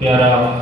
ਪਿਆਰਾ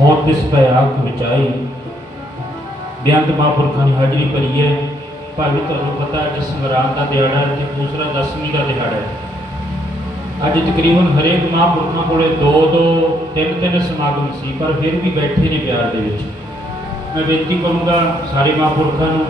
ਹੋਂ ਤਿਸ ਪੈ ਆਖ ਵਿਚਾਈ ਬੇਅੰਤ ਮਹਾਂਪੁਰਖਾਂ ਦੀ ਹਾਜ਼ਰੀ ਭਰੀ ਹੈ। ਭਾਵੇਂ ਤੁਹਾਨੂੰ ਪਤਾ ਹੈ ਕਿ ਸੰਗਰਾਂਦ ਦਾ ਦਿਹਾੜਾ ਹੈ ਤੇ ਦੂਸਰਾ ਦਸਵੀਂ ਦਾ ਦਿਹਾੜਾ ਹੈ। ਅੱਜ ਤਕਰੀਬਨ ਹਰੇਕ ਮਹਾਂਪੁਰਖਾਂ ਕੋਲੇ ਦੋ ਦੋ, ਤਿੰਨ ਤਿੰਨ ਸਮਾਗਮ ਸੀ, ਪਰ ਫਿਰ ਵੀ ਬੈਠੇ ਨੇ ਪਿਆਰ ਦੇ ਵਿੱਚ। ਮੈਂ ਬੇਨਤੀ ਕਰੂੰਗਾ ਸਾਰੇ ਮਹਾਂਪੁਰਖਾਂ ਨੂੰ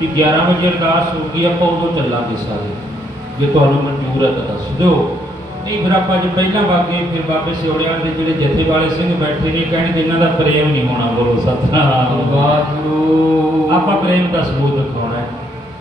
ਕਿ 11 ਵਜੇ ਅਰਦਾਸ ਹੋ ਗਈ, ਆਪਾਂ ਉਦੋਂ ਚੱਲਾਂਗੇ ਸਾਰੇ। ਜੇ ਤੁਹਾਨੂੰ ਮਨਜ਼ੂਰ ਹੈ ਤਾਂ ਦੱਸ ਦਿਓ। ਨਹੀਂ ਫਿਰ ਆਪਾਂ ਜੇ ਪਹਿਲਾਂ ਵਾਗੇ ਫਿਰ ਬਾਬੇ ਸਿਉੜਿਆਂ ਦੇ ਜਿਹੜੇ ਜਥੇ ਵਾਲੇ ਸਿੰਘ ਬੈਠੇ ਨੇ ਕਹਿਣਗੇ ਇਹਨਾਂ ਦਾ ਪ੍ਰੇਮ ਨਹੀਂ ਹੋਣਾ ਬੋਲੋ ਸਤਨਾਮ। ਵਾਹਿਗੁਰੂ। ਆਪਾਂ ਪ੍ਰੇਮ ਦਾ ਸਬੂਤ ਦਿਖਾਉਣਾ ਹੈ।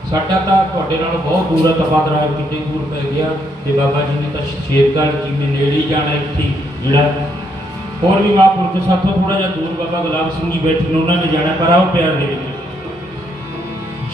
ਸਾਡਾ ਤਾਂ ਤੁਹਾਡੇ ਨਾਲੋਂ ਬਹੁਤ ਦੂਰ ਹੈ ਤਪਾਦਰਾ ਕਿਤੇ ਦੂਰ ਪੈ ਗਿਆ ਤੇ ਬਾਬਾ ਜੀ ਨੇ ਤਾਂ ਸ਼ੇਰਗੜ੍ਹ ਜੀ ਨੇ ਨੇੜੇ ਜਾਣਾ ਇੱਥੇ ਜਿਹੜਾ ਹੋਰ ਵੀ ਮਹਾਂਪੁਰਖ ਸਾਥੋਂ ਥੋੜਾ ਜਿਹਾ ਦੂਰ ਬਾਬਾ ਗੁਲਾਬ ਸਿੰਘ ਜੀ ਬੈਠੇ ਨੇ ਉਹਨਾਂ ਨੇ ਜਾਣਾ ਪਰ ਆਓ ਪਿਆਰ ਦੇ ਵਿੱਚ।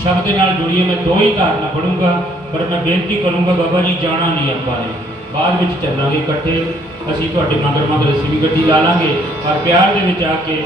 ਸ਼ਬਦ ਦੇ ਨਾਲ ਜੁੜੀਏ ਮੈਂ ਦੋ ਹੀ ਧਾਰਨਾ ਪੜੂੰਗਾ ਪਰ ਮੈਂ ਬੇਨਤੀ ਕਰੂੰਗਾ ਬਾਬਾ ਜੀ ਜਾਣਾ ਨਹੀਂ ਆਪਾਂ ਨੇ। ਬਾਅਦ ਵਿੱਚ ਚੱਲਾਂਗੇ ਇਕੱਠੇ। ਅਸੀਂ ਤੁਹਾਡੇ ਮਗਰ ਮਗਰ ਅਸੀਂ ਵੀ ਗੱਡੀ ਲਾ ਲਾਂਗੇ। ਪਰ ਪਿਆਰ ਦੇ ਵਿੱਚ ਆ ਕੇ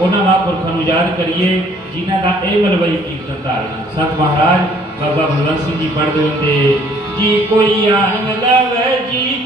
ਉਹਨਾਂ ਮਹਾਂਪੁਰਖਾਂ ਨੂੰ ਯਾਦ ਕਰੀਏ, ਜਿਨ੍ਹਾਂ ਦਾ ਇਹ ਮਲਵਈ ਕੀਰਤਨ ਧਾਰਨਾ। ਸੰਤ ਮਹਾਰਾਜ ਬਾਬਾ ਬਲਵੰਤ ਸਿੰਘ ਜੀ ਪੜ੍ਹਦੇ ਹੁੰਦੇ, ਜੀ ਕੋਈ ਆਨ ਲਵੇ, ਜੀ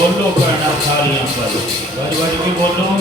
ਬੋਲੋ ਕਹਿਣਾ ਸਾਰੀਆਂ ਪਰ ਵੱਜ ਵੱਜ ਕੇ ਬੋਲੋ।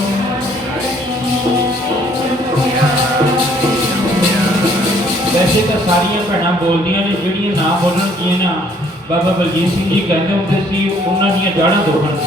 ਵੈਸੇ ਤਾਂ ਸਾਰੀਆਂ ਭੈਣਾਂ ਬੋਲਦੀਆਂ ਨੇ, ਜਿਹੜੀਆਂ ਨਾ ਬੋਲਣਗੀਆਂ ਨਾ, ਬਾਬਾ ਬਲਜੀਤ ਸਿੰਘ ਜੀ ਕਹਿੰਦੇ ਹੁੰਦੇ ਸੀ, ਉਹਨਾਂ ਦੀਆਂ ਜੜ੍ਹਾਂ ਦੁਖਣ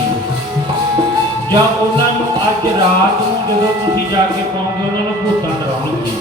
ਜਾਂ ਉਹਨਾਂ ਨੂੰ ਅੱਜ ਰਾਤ ਨੂੰ ਜਦੋਂ ਤੁਸੀਂ ਜਾ ਕੇ ਪਾਉਂਗੇ ਉਹਨਾਂ ਨੂੰ ਭੂਤਾਂ ਡਰਾਉਣਗੇ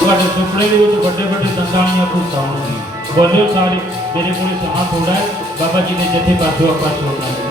ਤੁਹਾਡੇ ਸੁਪਨੇ ਦੇ ਵਿੱਚ ਵੱਡੇ ਵੱਡੇ ਦੰਦਾਂ ਵਾਲੀਆਂ ਭੂਤਾਂ ਆਉਣਗੀਆਂ ਬੋਲਿਓ ਸਾਰੇ, ਮੇਰੇ ਕੋਲ ਸਮਾਂ ਥੋੜਾ ਹੈ, ਬਾਬਾ ਜੀ ਦੇ ਜੱਥੇ ਪਾਸੋਂ ਆਪਾਂ ਸੁਣਨਾ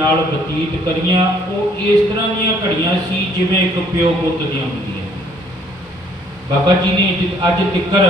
ਨਾਲ ਬਤੀਤ ਕਰੀਆਂ, ਉਹ ਇਸ ਤਰ੍ਹਾਂ ਦੀਆਂ ਘੜੀਆਂ ਸੀ ਜਿਵੇਂ ਇੱਕ ਪਿਓ ਪੁੱਤ ਦੀਆਂ ਹੁੰਦੀਆਂ। ਬਾਬਾ ਜੀ ਨੇ ਅੱਜ ਤਿੱਕਰ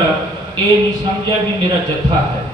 ਇਹ ਨਹੀਂ ਸਮਝਿਆ ਵੀ ਮੇਰਾ ਜੱਥਾ ਹੈ।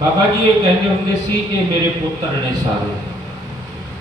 ਬਾਬਾ ਜੀ ਇਹ ਕਹਿੰਦੇ ਹੁੰਦੇ ਸੀ, ਇਹ ਮੇਰੇ ਪੁੱਤਰ ਨੇ ਸਾਰੇ।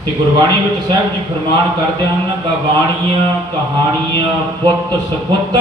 ਤੇ ਗੁਰਬਾਣੀ ਵਿੱਚ ਸਾਹਿਬ ਜੀ ਫਰਮਾਨ ਕਰਦੇ ਹਨ, ਬਾਬਾਣੀਆਂ, ਕਹਾਣੀਆਂ, ਪੁੱਤ ਸਪੁੱਤ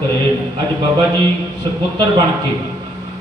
ਕਰੇ ਅੱਜ ਬਾਬਾ ਜੀ ਸਪੁੱਤਰ ਬਣ ਕੇ,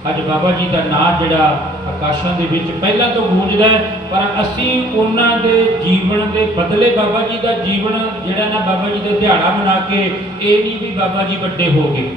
ਅੱਜ ਬਾਬਾ ਜੀ ਦਾ ਨਾਮ ਜਿਹੜਾ ਆਕਾਸ਼ਾਂ ਦੇ ਵਿੱਚ ਪਹਿਲਾਂ ਤੋਂ ਗੂੰਜਦਾ ਪਰ ਅਸੀਂ ਉਹਨਾਂ ਦੇ ਜੀਵਨ ਦੇ ਬਦਲੇ ਬਾਬਾ ਜੀ ਦਾ ਜੀਵਨ ਜਿਹੜਾ ਨਾ ਬਾਬਾ ਜੀ ਦਾ ਦਿਹਾੜਾ ਮਨਾ ਕੇ, ਇਹ ਨਹੀਂ ਵੀ ਬਾਬਾ ਜੀ ਵੱਡੇ ਹੋ ਗਏ।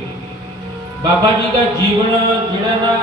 ਬਾਬਾ ਜੀ ਦਾ ਜੀਵਨ ਜਿਹੜਾ ਨਾ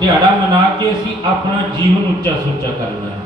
ਦਿਹਾੜਾ ਮਨਾ ਕੇ ਅਸੀਂ ਆਪਣਾ ਜੀਵਨ ਉੱਚਾ ਸੁੱਚਾ ਕਰਨਾ ਹੈ।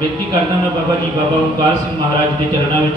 ਬੇਨਤੀ ਕਰਦਾ ਮੈਂ ਬਾਬਾ ਜੀ, ਬਾਬਾ ਓਮਕਾਰ ਸਿੰਘ ਮਹਾਰਾਜ ਦੇ ਚਰਨਾਂ ਵਿੱਚ,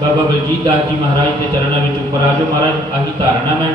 ਬਾਬਾ ਬਲਜੀਤ ਦਾਸ ਜੀ ਮਹਾਰਾਜ ਦੇ ਚਰਨਾਂ ਵਿੱਚ ਉੱਪਰ ਆਜੋ ਮਹਾਰਾਜ, ਆਹੀ ਧਾਰਨਾ ਮੈਂ।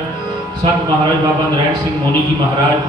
ਸੰਤ ਮਹਾਰਾਜ ਬਾਬਾ ਨਰੈਣ ਸਿੰਘ ਮੋਨੀ ਜੀ ਮਹਾਰਾਜ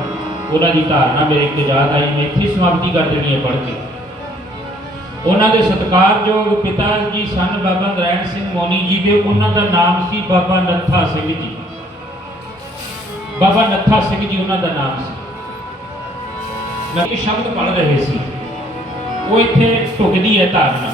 ਉਹਨਾਂ ਦੀ ਧਾਰਨਾ ਮੇਰੇ ਇੱਕ ਯਾਦ ਆਈ, ਮੈਂ ਇੱਥੇ ਸਮਾਪਤੀ ਕਰ ਦੇਣੀ ਹੈ ਪੜ੍ਹ ਕੇ। ਉਹਨਾਂ ਦੇ ਸਤਿਕਾਰਯੋਗ ਪਿਤਾ ਜੀ ਸਨ ਬਾਬਾ ਨਰੈਣ ਸਿੰਘ ਮੋਨੀ ਜੀ ਦੇ, ਉਹਨਾਂ ਦਾ ਨਾਮ ਸੀ ਬਾਬਾ ਨੱਥਾ ਸਿੰਘ ਜੀ। ਬਾਬਾ ਨੱਥਾ ਸਿੰਘ ਜੀ ਉਹਨਾਂ ਦਾ ਨਾਮ ਸੀ। ਮੈਂ ਇਹ ਸ਼ਬਦ ਪੜ੍ਹ ਰਹੇ ਸੀ। ਉਹ ਇੱਥੇ ਢੁਕਦੀ ਹੈ ਧਾਰਨਾ।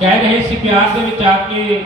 ਕਹਿ ਰਹੇ ਸੀ ਪਿਆਰ ਦੇ ਵਿੱਚ ਆ ਕੇ,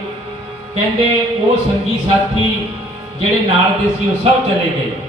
ਕਹਿੰਦੇ ਉਹ ਸੰਗੀ ਸਾਥੀ ਜਿਹੜੇ ਨਾਲ ਦੇ ਸੀ, ਉਹ ਸਭ ਚਲੇ ਗਏ।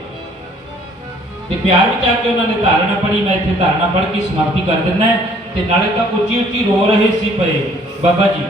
ਤੇ ਪਿਆਰ ਵਿੱਚ ਆ ਕੇ ਉਹਨਾਂ ਨੇ ਧਾਰਨਾ ਪੜ੍ਹੀ ਮੈਂ ਇੱਥੇ ਧਾਰਨਾ ਪੜ੍ਹ ਕੇ ਸਮਾਪਤੀ ਕਰ ਦਿੰਦਾ ਤੇ ਨਾਲੇ ਤਾਂ ਉੱਚੀ ਉੱਚੀ ਰੋ ਰਹੇ ਸੀ ਪਏ। ਬਾਬਾ ਜੀ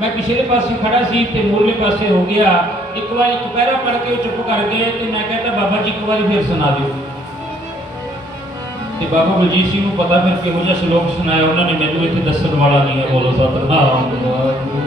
ਮੈਂ ਪਿਛਲੇ ਪਾਸੇ ਖੜਾ ਸੀ ਤੇ ਮੂਰਲੇ ਪਾਸੇ ਹੋ ਗਿਆ। ਇੱਕ ਵਾਰ ਇੱਕ ਪੈਰਾ ਪੜ ਕੇ ਉਹ ਚੁੱਪ ਕਰ ਗਏ ਤੇ ਮੈਂ ਕਹਿੰਦਾ ਬਾਬਾ ਜੀ ਇੱਕ ਵਾਰੀ ਫਿਰ ਸੁਣਾ ਦਿਓ। ਤੇ ਬਾਬਾ ਬਲਜੀਤ ਸਿੰਘ ਨੂੰ ਪਤਾ ਫਿਰ ਕਿਹੋ ਜਿਹਾ ਸ਼ਲੋਕ ਸੁਣਾਇਆ ਉਹਨਾਂ ਨੇ ਮੈਨੂੰ ਇੱਥੇ ਦੱਸਣ ਵਾਲਾ ਨਹੀਂ ਹੈ ਬੋਲੋ ਸਤਨਾਮ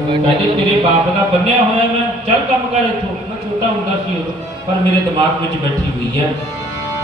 ਕਹਿੰਦੇ ਤੇਰੇ ਬਾਪ ਦਾ ਬੰਨਿਆ ਹੋਇਆ ਮੈਂ ਚੱਲ ਕੰਮ ਕਰ ਇੱਥੋਂ। ਮੈਂ ਛੋਟਾ ਹੁੰਦਾ ਸੀ ਉਦੋਂ ਪਰ ਮੇਰੇ ਦਿਮਾਗ ਵਿੱਚ ਬੈਠੀ ਹੋਈ ਹੈ।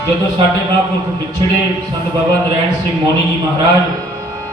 ਜਦੋਂ ਸਾਡੇ ਮਹਾਂਪੁਰਖ ਵਿਛੜੇ ਸੰਤ ਬਾਬਾ ਨਰੈਣ ਸਿੰਘ ਮੋਨੀ ਜੀ ਮਹਾਰਾਜ,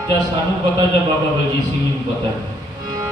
ਜਾਂ ਸਾਨੂੰ ਪਤਾ, ਜਾਂ ਬਾਬਾ ਬਲਜੀਤ ਸਿੰਘ ਜੀ ਨੂੰ ਪਤਾ ਹੈ।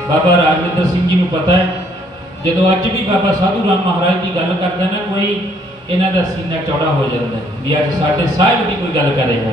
ਬਾਬਾ ਰਾਜਵਿੰਦਰ ਸਿੰਘ ਜੀ ਨੂੰ ਪਤਾ ਹੈ। ਜਦੋਂ ਅੱਜ ਵੀ ਬਾਬਾ ਸਾਧੂ ਰਾਮ ਮਹਾਰਾਜ ਦੀ ਗੱਲ ਕਰਦਾ ਨਾ, ਕੋਈ ਇਹਨਾਂ ਦਾ ਸੀਨਾ ਚੌੜਾ ਹੋ ਜਾਂਦਾ ਹੈ, ਵੀ ਅੱਜ ਸਾਡੇ ਸਾਹਿਬ ਦੀ ਕੋਈ ਗੱਲ ਕਰੇਗਾ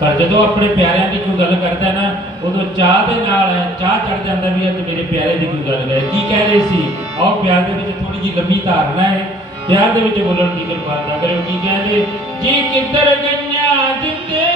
ਪਰ ਜਦੋਂ ਆਪਣੇ ਪਿਆਰਿਆਂ ਦੀ ਕੋਈ ਗੱਲ ਕਰਦਾ ਨਾ, ਉਦੋਂ ਚਾਹ ਦੇ ਨਾਲ ਹੈ ਚਾਹ ਚੜ ਜਾਂਦਾ ਵੀ ਅੱਜ ਮੇਰੇ ਪਿਆਰੇ ਦੀ ਕੋਈ ਗੱਲ ਹੈ। ਕੀ ਕਹਿ ਰਹੇ ਸੀ? ਆਓ ਪਿਆਰ ਦੇ ਵਿੱਚ ਥੋੜੀ ਜਿਹੀ ਲੰਮੀ ਧਾਰਨਾ ਹੈ। ਪਿਆਰ ਦੇ ਵਿੱਚ ਬੋਲਣ ਦੀ ਕਿਰਪਾਲਤਾ ਕਰਿਓ ਕੀ ਕਹਿੰਦੇ, ਜੀ ਕਿੱਧਰ ਗਈਆਂ ਜਿੰਦੇ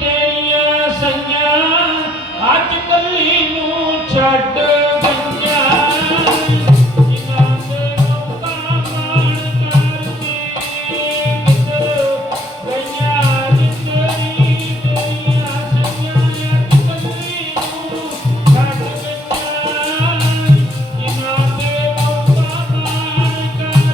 ਤੇਰੀਆਂ ਸਈਆਂ, ਅੱਜ ਕੱਲੀ ਨੂੰ ਛੱਡ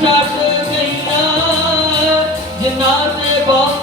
ਛੱਡ ਗਈਆਂ ਜਿਨ੍ਹਾਂ ਤੇ ਬਹੁਤਾ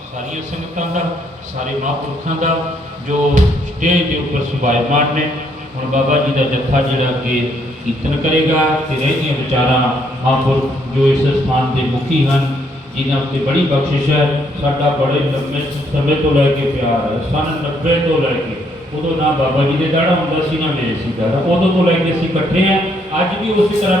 ਸਾਰੀਆਂ ਸੰਗਤਾਂ ਦਾ, ਸਾਰੇ ਮਹਾਂਪੁਰਖਾਂ ਦਾ, ਜੋ ਸਟੇਜ ਦੇ ਉੱਪਰ ਸੁਭਾਇਮਾਨ ਨੇ। ਹੁਣ ਬਾਬਾ ਜੀ ਦਾ ਜੱਥਾ ਜਿਹੜਾ ਅੱਗੇ ਕੀਰਤਨ ਕਰੇਗਾ ਤੇ ਰਹਿੰਦੀਆਂ ਵਿਚਾਰਾਂ ਮਹਾਂਪੁਰਖ ਜੋ ਇਸ ਸਥਾਨ ਦੇ ਮੁਖੀ ਹਨ, ਜਿਨ੍ਹਾਂ ਉੱਤੇ ਬੜੀ ਬਖਸ਼ਿਸ਼ ਹੈ। ਸਾਡਾ ਬੜੇ ਲੰਮੇ ਸਮੇਂ ਤੋਂ ਲੈ ਕੇ ਪਿਆਰ ਹੈ। ਸਨ 90 ਤੋਂ ਲੈ ਕੇ, ਉਦੋਂ ਨਾ ਬਾਬਾ ਜੀ ਦੇ ਦਾੜਾ ਹੁੰਦਾ ਸੀ, ਨਾ ਮੇਰੇ ਸੀ ਦਾੜਾ। ਉਦੋਂ ਤੋਂ ਲੈ ਕੇ ਅਸੀਂ ਇਕੱਠੇ ਆ ਅੱਜ ਵੀ ਉਸੇ ਤਰ੍ਹਾਂ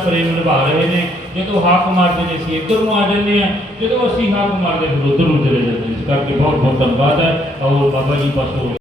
ਪ੍ਰੇਮ ਨਿਭਾ ਰਹੇ ਨੇ। ਜਦੋਂ ਹਾਕ ਮਾਰਦੇ ਨੇ ਅਸੀਂ ਇੱਧਰ ਨੂੰ ਆ ਜਾਂਦੇ ਆ ਜਦੋਂ ਅਸੀਂ ਹਾਕ ਮਾਰਦੇ ਫਿਰ ਉੱਧਰ ਨੂੰ ਚਲੇ ਜਾਂਦੇ ਨੇ। ਇਸ ਕਰਕੇ ਬਹੁਤ ਬਹੁਤ ਧੰਨਵਾਦ ਹੈ। ਔਰ ਬਾਬਾ ਜੀ ਪਾਸੋਂ